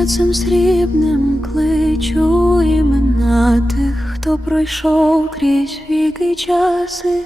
Місяцем срібним кличу імена тих, хто пройшов крізь віки часи,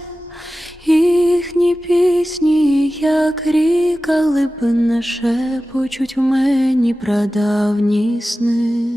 їхні пісні, як ріка глибина шепочуть в мені прадавні сни.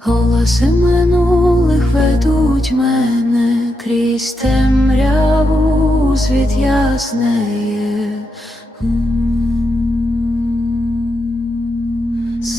Голоси минулих ведуть мене крізь темряву світ ясне.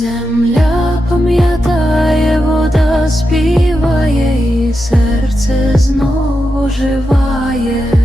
Земля пам'ятає, вода співає, і серце знову живає.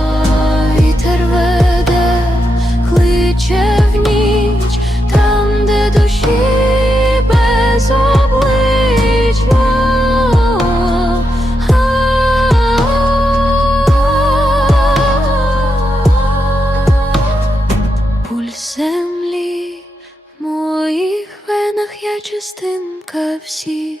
Частинка всіх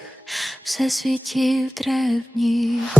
древніх.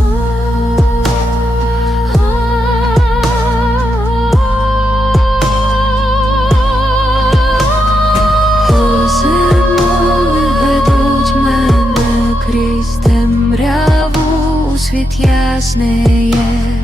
Крізь темряву у світ ясний. Їхня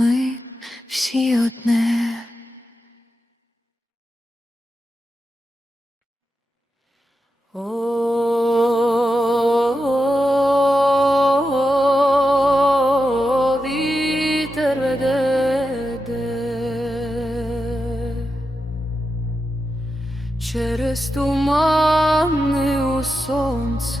через тумани у сонце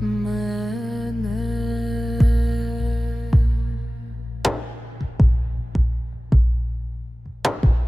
мене.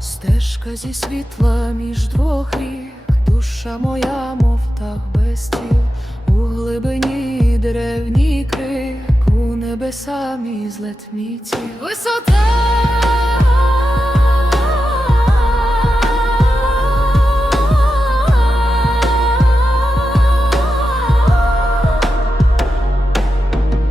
Стежка зі світла між двох рік, душа моя, мов птах без тіл, у глибині древній крик, у небеса мій злет мій тіл. Висота.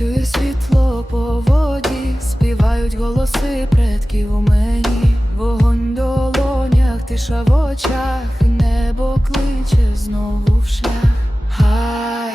Танцює світло по воді, співають голоси предків у мені, вогонь в долонях, тиша в очах, небо кличе знову в шлях. Хай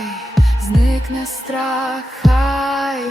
зникне страх, хай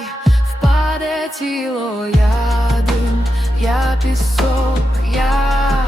впаде тіло, я дим, я пісок, я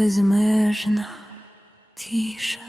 безмежна тиша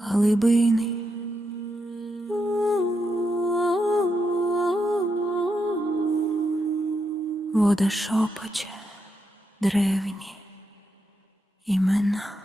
глибини. Вода шопоче древні імена.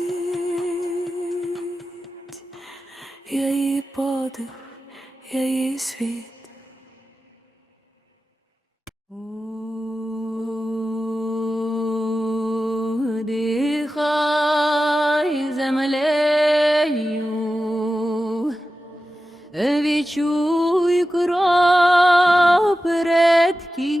чуй кров предків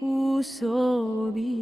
у собі.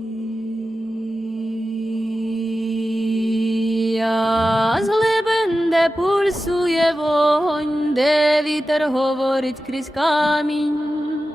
Я з глибин, де пульсує вогонь, де вітер говорить крізь камінь.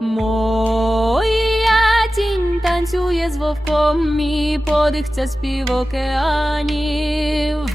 Моя тінь танцює з вовком, мій подих це спів океанів.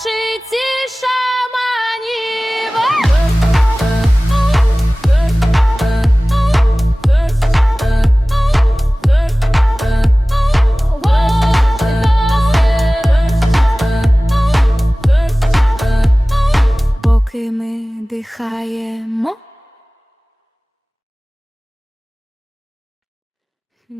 Вовчиці шаманів.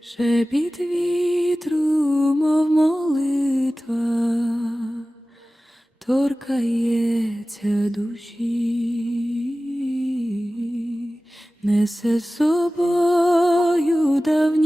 Шепіт вітру, мов молитва, торкається душі, несе з собою давні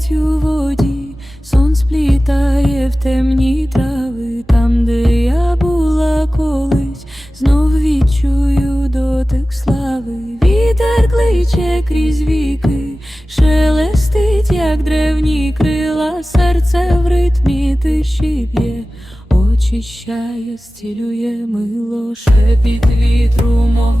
у воді, сон сплітає в темні трави, там, де я була колись, знов відчую дотик слави, вітер кличе крізь віки, шелестить, як древні крила, серце в ритмі тиші б'є, очищає, зцілює мило, шепіт вітру, мов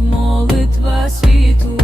молитва світу.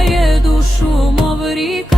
Омиває душу, мов ріка,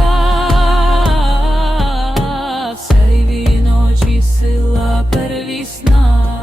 в сяйві ночі сила первісна,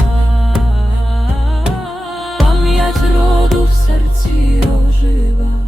пам'ять роду в серці ожива.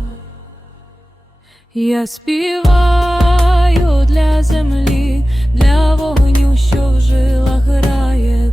Я співаю для землі, для вогню, що в жилах грає,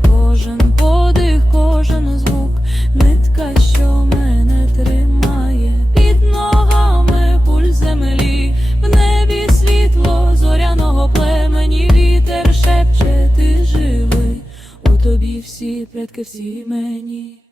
предки, всі мені.